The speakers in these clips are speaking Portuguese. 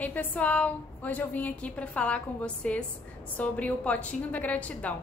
Ei pessoal, hoje eu vim aqui para falar com vocês sobre o potinho da gratidão.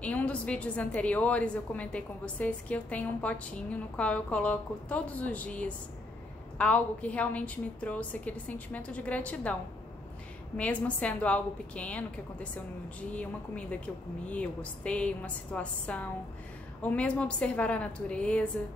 Em um dos vídeos anteriores eu comentei com vocês que eu tenho um potinho no qual eu coloco todos os dias algo que realmente me trouxe aquele sentimento de gratidão. Mesmo sendo algo pequeno que aconteceu no meu dia, uma comida que eu comi, eu gostei, uma situação, ou mesmo observar a natureza,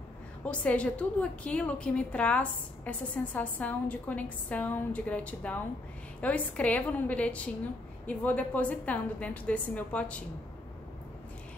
ou seja, tudo aquilo que me traz essa sensação de conexão, de gratidão, eu escrevo num bilhetinho e vou depositando dentro desse meu potinho.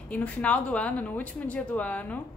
E no final do ano, no último dia do ano,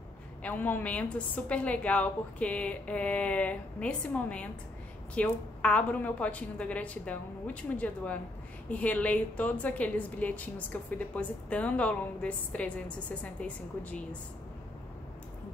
é um momento super legal porque é nesse momento que eu abro o meu potinho da gratidão no último dia do ano e releio todos aqueles bilhetinhos que eu fui depositando ao longo desses 365 dias.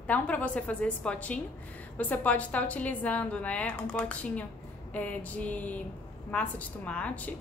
Então, para você fazer esse potinho, você pode estar utilizando né, um potinho é, de massa de tomate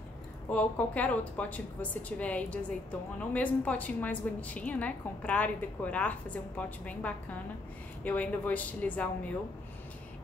ou qualquer outro potinho que você tiver aí de azeitona, ou mesmo um potinho mais bonitinho, né? Comprar e decorar, fazer um pote bem bacana. Eu ainda vou estilizar o meu.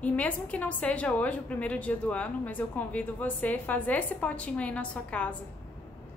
E mesmo que não seja hoje o primeiro dia do ano, mas eu convido você a fazer esse potinho aí na sua casa,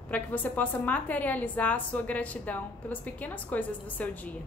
para que você possa materializar a sua gratidão pelas pequenas coisas do seu dia.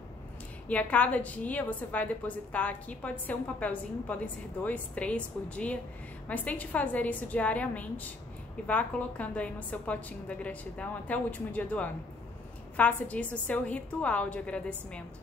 E a cada dia você vai depositar aqui, pode ser um papelzinho, podem ser dois, três por dia, mas tente fazer isso diariamente e vá colocando aí no seu potinho da gratidão até o último dia do ano. Faça disso o seu ritual de agradecimento.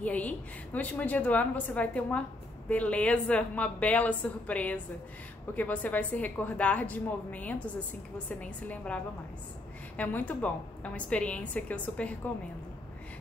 E aí, no último dia do ano, você vai ter uma beleza, uma bela surpresa, porque você vai se recordar de momentos assim que você nem se lembrava mais. É muito bom, é uma experiência que eu super recomendo.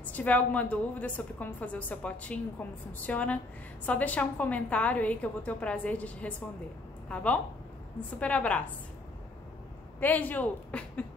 Se tiver alguma dúvida sobre como fazer o seu potinho, como funciona, só deixar um comentário aí que eu vou ter o prazer de te responder, tá bom? Um super abraço. Beijo!